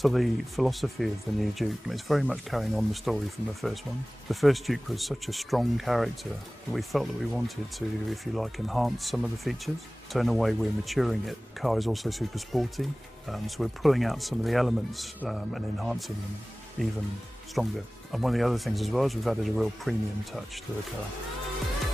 So the philosophy of the new Juke is very much carrying on the story from the first one. The first Juke was such a strong character that we felt that we wanted to, if you like, enhance some of the features. So in a way we're maturing it. The car is also super sporty, um, so we're pulling out some of the elements um, and enhancing them even stronger. And one of the other things as well is we've added a real premium touch to the car.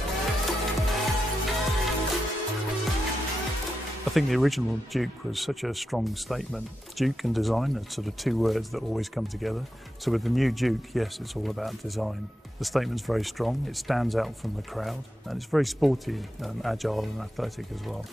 Think the original Juke was such a strong statement. Juke and design are sort of two words that always come together. So with the new Juke, yes, it's all about design. The statement's very strong, it stands out from the crowd, and it's very sporty and agile and athletic as well.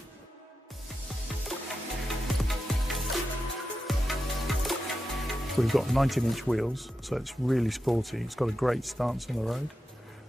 We've got 19 inch wheels, so it's really sporty. It's got a great stance on the road.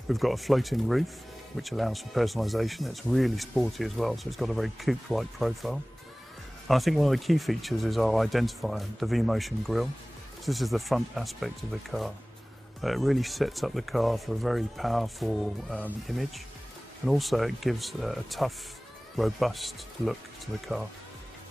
We've got a floating roof, which allows for personalisation. It's really sporty as well, so it's got a very coupe-like profile. And I think one of the key features is our identifier, the V-Motion grille. So this is the front aspect of the car. Uh, it really sets up the car for a very powerful um, image, and also it gives a, a tough, robust look to the car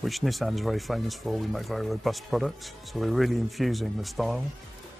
which Nissan is very famous for. We make very robust products, so we're really infusing the style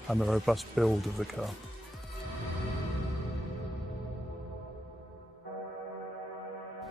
and the robust build of the car.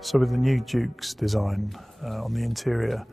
So with the new Juke's design uh, on the interior,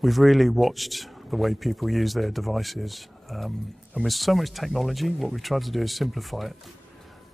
we've really watched the way people use their devices. Um, and with so much technology, what we've tried to do is simplify it.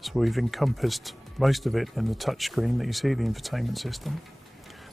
So we've encompassed most of it in the touchscreen that you see, the infotainment system.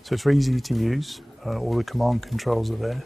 So it's very easy to use uh, all the command controls are there.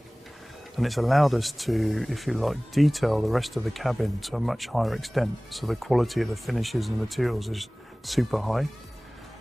And it's allowed us to, if you like, detail the rest of the cabin to a much higher extent. So the quality of the finishes and the materials is super high.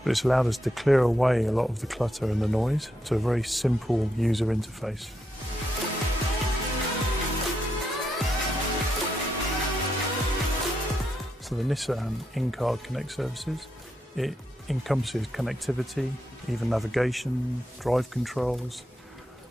But it's allowed us to clear away a lot of the clutter and the noise to a very simple user interface. So the Nissan in-car connect services, it encompasses connectivity, even navigation, drive controls.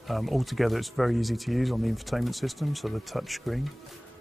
Um, altogether, it's very easy to use on the infotainment system, so the touch screen,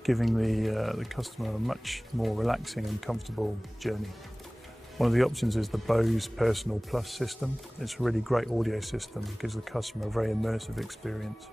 giving the, uh, the customer a much more relaxing and comfortable journey. One of the options is the Bose Personal Plus system. It's a really great audio system, it gives the customer a very immersive experience.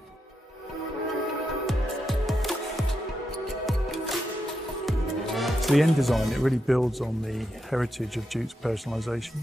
So the N-Design, it really builds on the heritage of Juke's personalisation.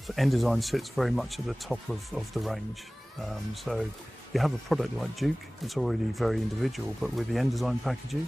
So N-Design sits very much at the top of, of the range. Um, so you have a product like Juke, it's already very individual, but with the N-Design packages,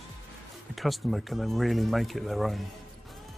the customer can then really make it their own.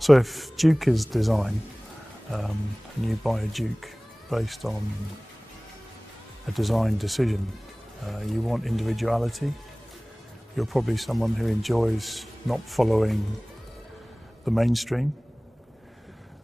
So if Juke is design, um, and you buy a Juke based on a design decision, uh, you want individuality, you're probably someone who enjoys not following the mainstream.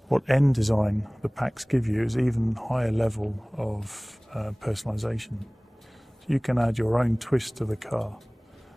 What N-Design the packs give you is even higher level of uh, personalisation. So you can add your own twist to the car.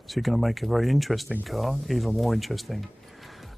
So you're going to make a very interesting car, even more interesting,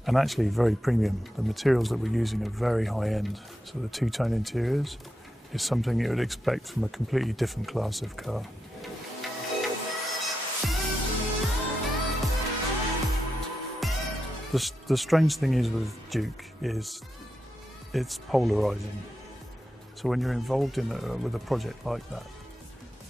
and actually very premium. The materials that we're using are very high end. So the two-tone interiors is something you would expect from a completely different class of car. The, the strange thing is with Juke is it's polarizing. So when you're involved in a, with a project like that,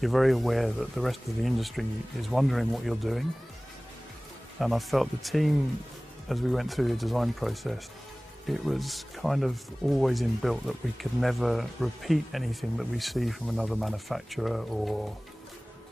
you're very aware that the rest of the industry is wondering what you're doing. And I felt the team, as we went through the design process, it was kind of always inbuilt that we could never repeat anything that we see from another manufacturer or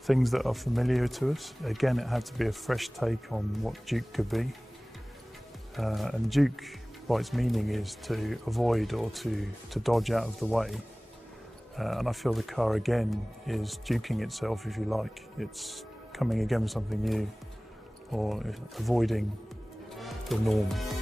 things that are familiar to us. Again, it had to be a fresh take on what Juke could be. Uh, and Juke, by its meaning, is to avoid or to, to dodge out of the way. Uh, and I feel the car again is juking itself, if you like. It's coming again with something new or avoiding the norm.